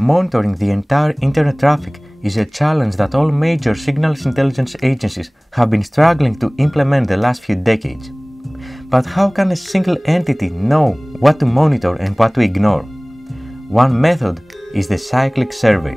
Monitoring the entire internet traffic is a challenge that all major signals intelligence agencies have been struggling to implement the last few decades. But how can a single entity know what to monitor and what to ignore? One method is the cyclic survey.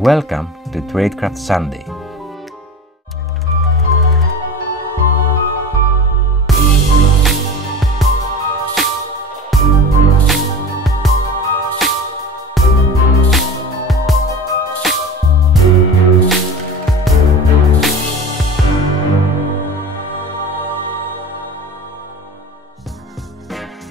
Welcome to Tradecraft Sunday.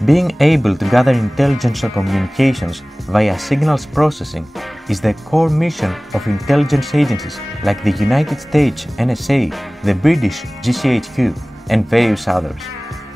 Being able to gather intelligence on communications via signals processing is the core mission of intelligence agencies like the United States NSA, the British GCHQ, and various others.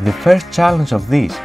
The first challenge of this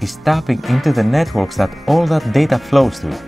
is tapping into the networks that all that data flows through.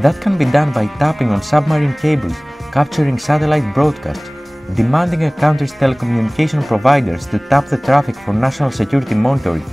That can be done by tapping on submarine cables, capturing satellite broadcasts, demanding a country's telecommunication providers to tap the traffic for national security monitoring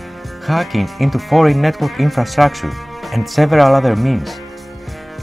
hacking into foreign network infrastructure, and several other means.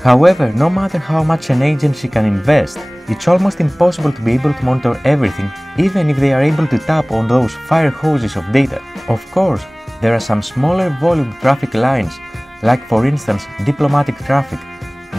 However, no matter how much an agency can invest, it's almost impossible to be able to monitor everything, even if they are able to tap on those fire hoses of data. Of course, there are some smaller volume traffic lines, like for instance diplomatic traffic,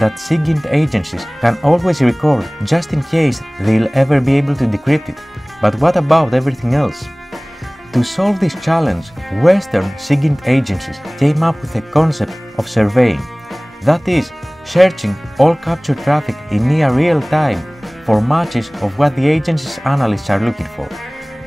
that SIGINT agencies can always record just in case they'll ever be able to decrypt it. But what about everything else? To solve this challenge, Western SIGINT agencies came up with a concept of surveying, that is, searching all captured traffic in near real time for matches of what the agency's analysts are looking for.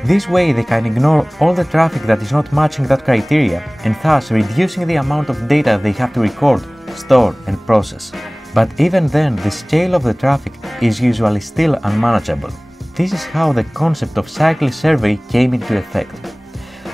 This way they can ignore all the traffic that is not matching that criteria and thus reducing the amount of data they have to record, store and process. But even then the scale of the traffic is usually still unmanageable. This is how the concept of cyclic survey came into effect.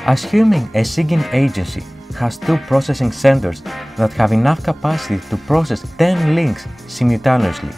Assuming a SIGINT agency has two processing centers that have enough capacity to process 10 links simultaneously,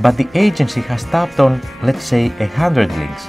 but the agency has tapped on, let's say, 100 links.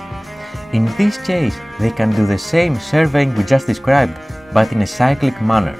In this case, they can do the same surveying we just described, but in a cyclic manner.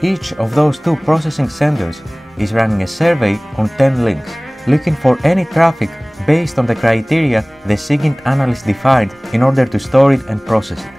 Each of those two processing centers is running a survey on 10 links, looking for any traffic based on the criteria the SIGINT analyst defined in order to store it and process it.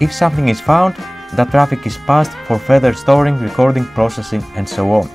If something is found, that traffic is passed for further storing, recording, processing, and so on.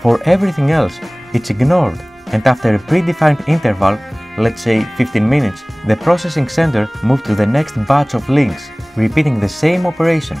For everything else, it's ignored, and after a predefined interval, let's say 15 minutes, the processing center moves to the next batch of links, repeating the same operation,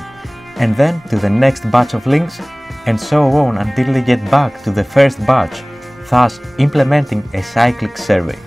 and then to the next batch of links, and so on until they get back to the first batch, thus implementing a cyclic survey.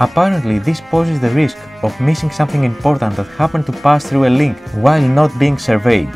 Apparently, this poses the risk of missing something important that happened to pass through a link while not being surveyed.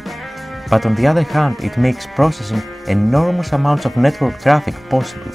But on the other hand, it makes processing enormous amounts of network traffic possible.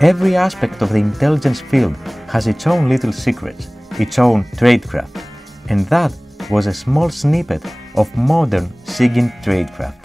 Every aspect of the intelligence field has its own little secrets, its own tradecraft, and that was a small snippet of modern SIGINT tradecraft.